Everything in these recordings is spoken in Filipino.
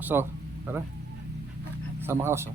Oso, tara. Sama ka, Oso.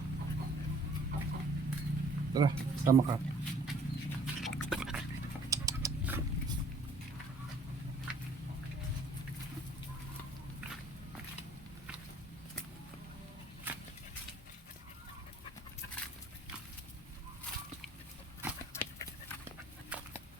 Tara, sama ka.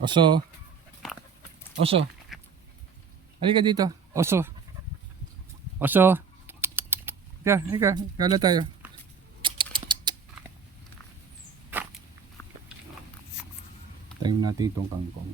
Oso. Oso. Halika dito. Oso. Oso. Halika, halika. Gala tayo. Tayo natin itong kangkong.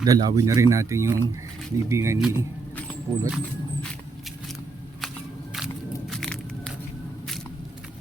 Dalawin na rin natin yung libingan ni Pulot.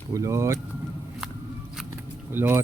Pulot. Pulot.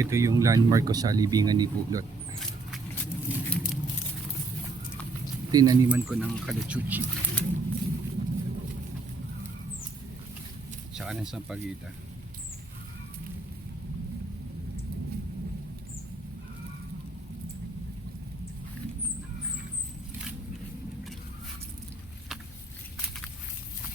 Ito yung landmark ko sa libingan ni Pulot. Tinaniman ko ng kalachuchi. Tsaka ng sampagita.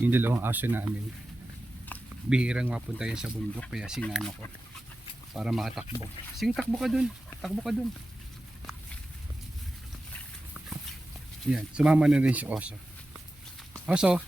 Yung dalawang aso namin bihirang mapunta yan sa bundok kaya sinano ko para makatakbo. Sige takbo ka dun. Takbo ka dun. Yan sumama na rin si oso. Oso!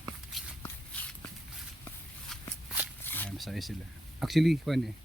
Yan masaya sila. Actually kwan eh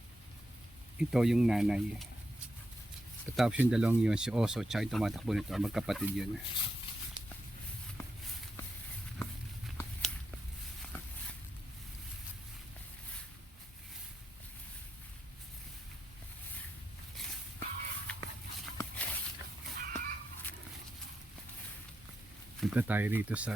ito yung nanay tapos yung dalawang yun si oso tsaka yung tumatakbo nito magkapatid yun Punta tayo rito sa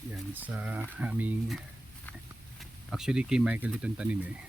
yan sa aming actually kay Michael itong tanim eh.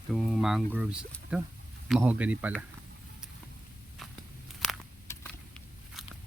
Itong mangroves ito, mahogany pala.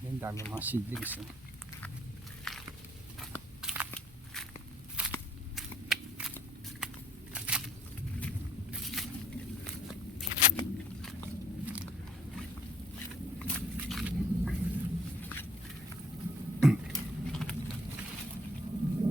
Yan dami mga seedlings oh.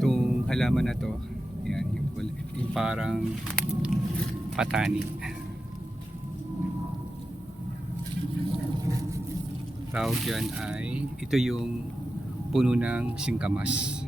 itong halaman na to. Yan yung, yung parang patani. Tawag dyan ay ito yung puno ng singkamas.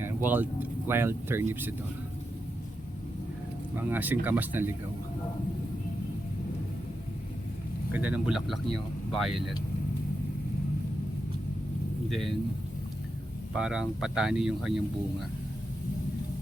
Yan wild wild turnips ito. Mga singkamas na ligaw. Ganda ng bulaklak nyo violet. Then parang patani yung kanyang bunga.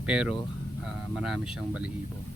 Pero ah, marami siyang balahibo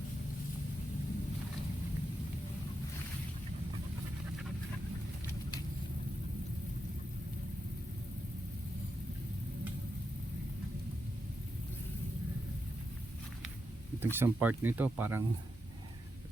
itong isang part nito parang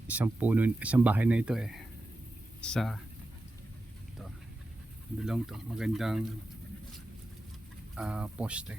isang puno isang bahay na ito eh. Sa ito. Dulong to magandang ah, poste.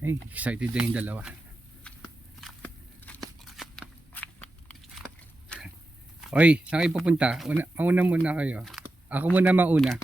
Ay, excited na yung dalawa. Oy, saan kayo pupunta? Una, mauna muna kayo. Ako muna mauna.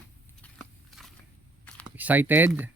Excited?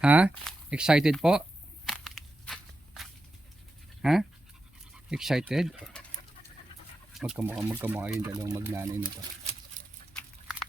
Ha? Excited po? Ha? Excited? Magkamukha, magkamukha yung dalawang magnanay na to.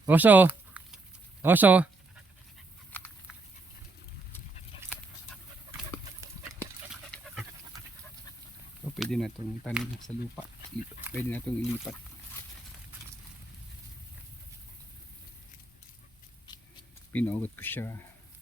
Oso. Oso. So, pwede na itong tanim sa lupa. Pwede na itong ilipat. Pinugot ko siya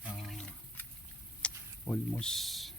ah, almost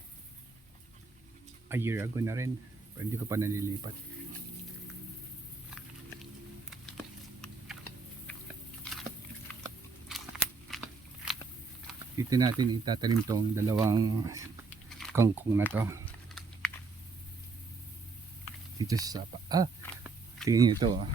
a year ago na rin. Pero hindi ko pa nalilipat. Dito natin itatanim tong dalawang kangkong na to. Dito sa sapa. Ah, tingnan nyo ito. ah.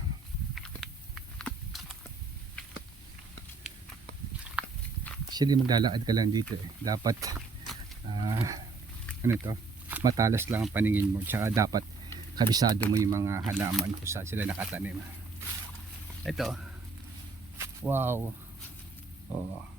Actually, maglalakad ka lang dito eh. Dapat, ah, ano to, matalas lang ang paningin mo. Tsaka dapat kabisado mo yung mga halaman kung saan sila nakatanim. Ito. Wow. Oh.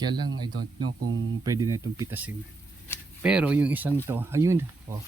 Kaya lang I don't know kung pwede na itong pitasin. Pero yung isang to, ayun. Oh.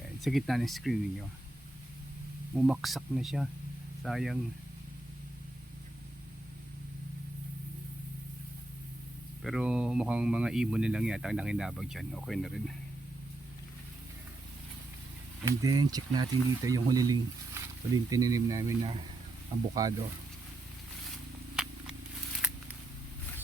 Ayan, sa gitna ng screen niyo. Bumaksak na siya. Sayang. Pero mukhang mga ibon na lang yata ang nakinabag dyan. Okay na rin. And then check natin dito yung huliling huling tininim namin na avocado.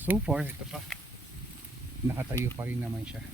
So far, ito pa. Nakatayo pa rin naman siya.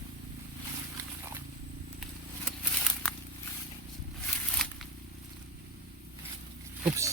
Oops.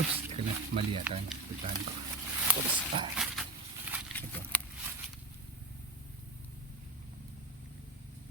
Oops. Teka na. Mali yata. Pagtahan ko. Oops. Ah. Ito.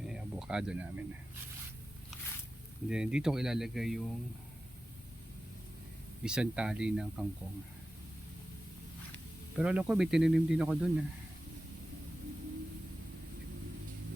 Eh, avocado namin. And then, dito ko ilalagay yung isang tali ng kangkong. Pero alam ko, may tininim din ako dun.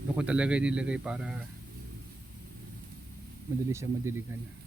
Doon ko talaga nilagay para madali siya madiligan.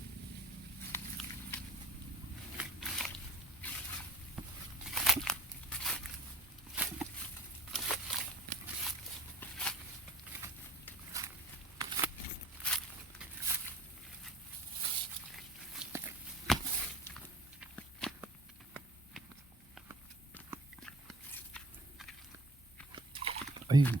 Ayun.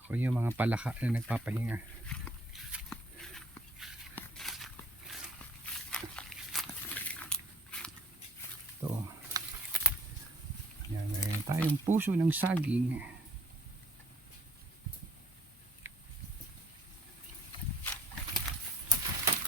Ako yung mga palaka na nagpapahinga. Ito. Yan, mayroon tayong puso ng saging.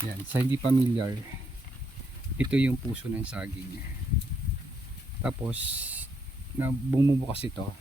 Yan, sa hindi familiar, ito yung puso ng saging. Tapos, na bumubukas ito.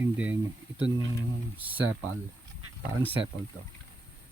And then itong sepal parang sepal to.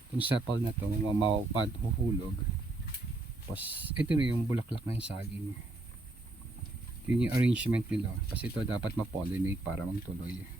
Itong sepal na to mahuhulog. Tapos ito na yung bulaklak ng saging. Yun yung arrangement nila. Kasi ito dapat ma-pollinate para magtuloy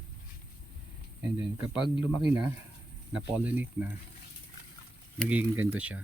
and then kapag lumaki na na-pollinate na magiging ganito siya.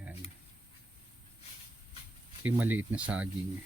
Yan ito yung maliit na saging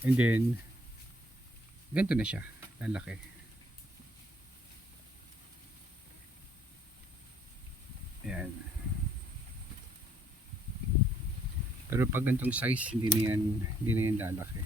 And then, ganito na siya. Ang laki. Ayan. Pero pag ganitong size, hindi na yan, hindi na yan lalaki.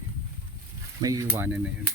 May iwanan na yun.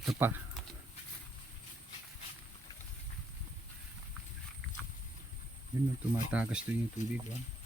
Ito pa. Yun, tumatagas doon yung tubig. Oh.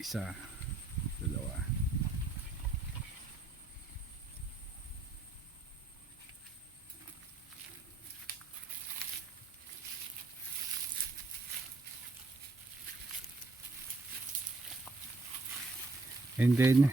Isa. Dalawa. And then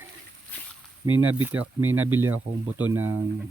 may nabili, may nabili akong buto ng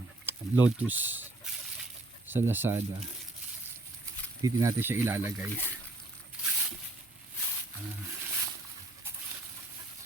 lotus sa Lazada. Dito natin siya ilalagay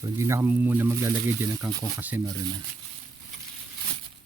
So hindi na kami muna maglalagay dyan ng kangkong kasi meron na.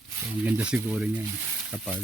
So ang ganda siguro niyan kapag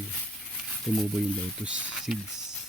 tumubo yung lotus seeds.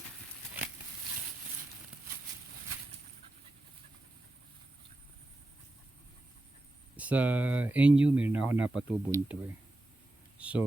Sa NU meron na ako napatubo nito eh. So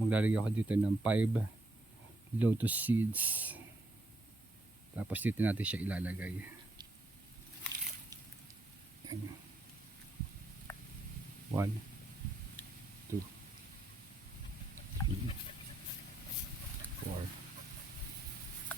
maglalagay ako dito ng 5 lotus seeds. Tapos dito natin siya ilalagay. Ayan. One, two, three, four,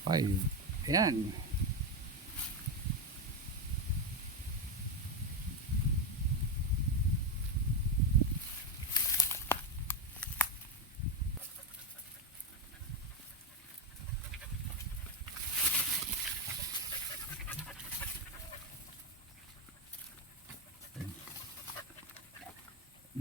five. Ayan.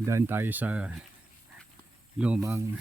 Daan tayo sa lumang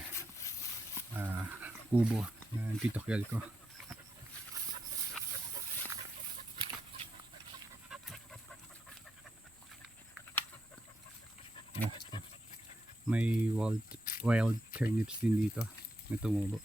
ah, kubo ng Tito Kiel ko. Ah, may wild, wild turnips din dito na tumubo.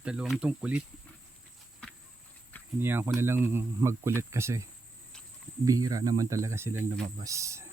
Dalawang tong kulit. Hiniyaan ko na lang magkulit kasi bihira naman talaga silang lumabas.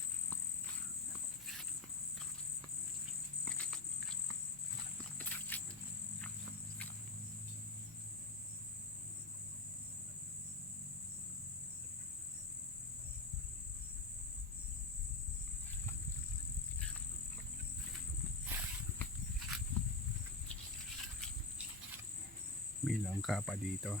May langka pa dito.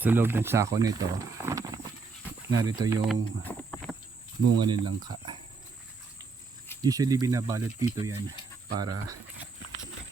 Sa loob ng sako nito, narito yung bunga ng langka. Usually binabalot dito yan para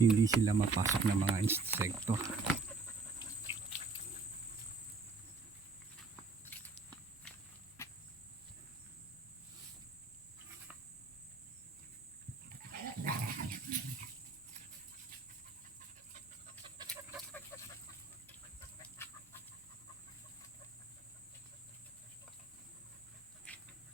hindi sila mapasok ng mga insekto.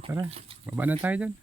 Tara, baba na tayo dun.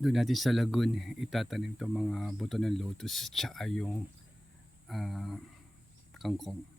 Doon natin sa lagoon itatanim itong mga buto ng lotus tsaka yung ah, kangkong.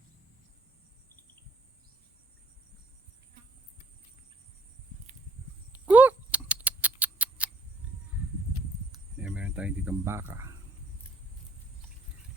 Ayan, meron tayong ditong baka.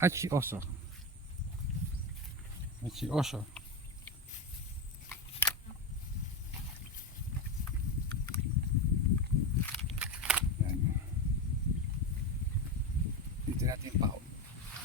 At si oso. At si oso. Ayan. Dito natin pa.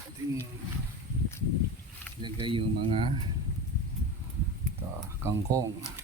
Ating ilagay yung mga ito, kangkong. Yan.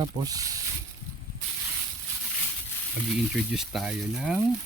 Tapos, mag introduce tayo ng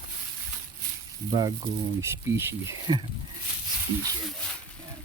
bagong species. species. Yan.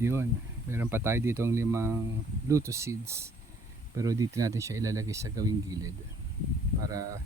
Yun. Meron pa tayo dito ang limang lotus seeds. Pero dito natin siya ilalagay sa gawing gilid. Para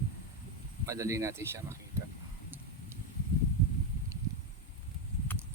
madali natin siya makita.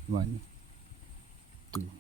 One, two,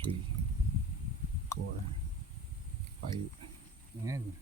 three, four, five. Ayan.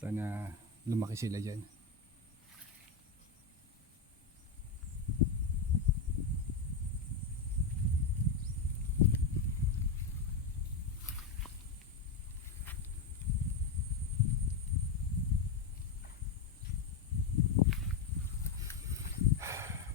Sana lumaki sila dyan.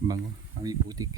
Bango, amoy putik.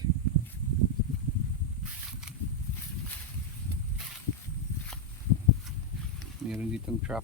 Meron ditong trap.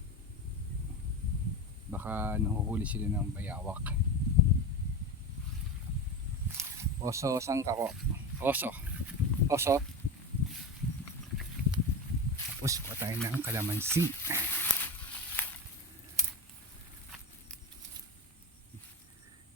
Baka nahuhuli sila ng bayawak. Oso, saan ka ko? Oso. Oso. Tapos kuha tayo ng kalamansi.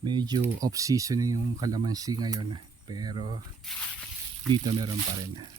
Medyo off season na yung kalamansi ngayon. Pero dito meron pa rin.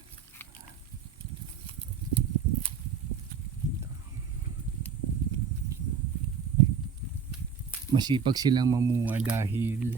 Masipag silang mamunga dahil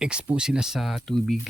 expose sila sa tubig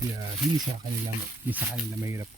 kaya hindi sa kanila hindi sa kanila mahirap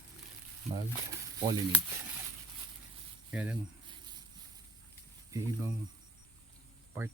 mag-pollinate. Kaya lang, yung ibang part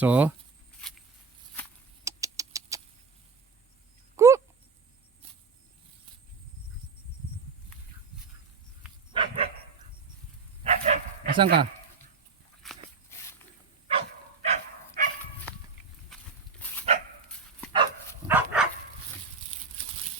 So, Asan ka?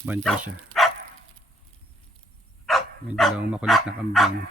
Bantay siya. May dalawang makulit na kambing.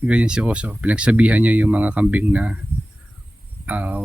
Ganyan si Oso. Pinagsabihan niya yung mga kambing na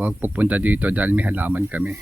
ah, wag pupunta dito dahil may halaman kami.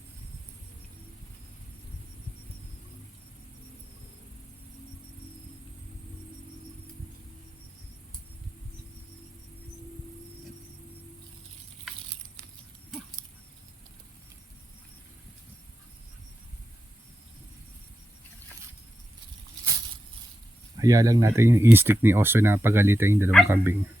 Haya lang natin yung instinct ni Oso na pagalitan yung dalawang kambing.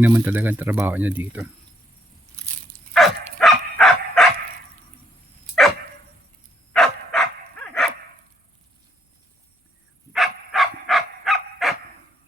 Naman talaga ang trabaho niya dito.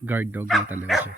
Guard dog na talaga siya.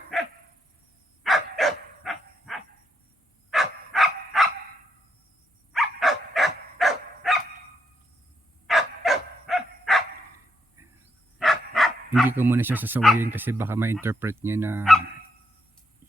Hindi ko muna siya sasawayin kasi baka ma-interpret niya na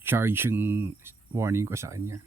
charge yung warning ko sa kanya.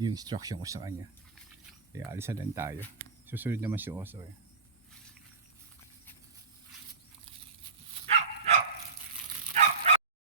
Yung instruction ko sa kanya. Kaya alisa lang tayo. Susunod naman si Oso eh.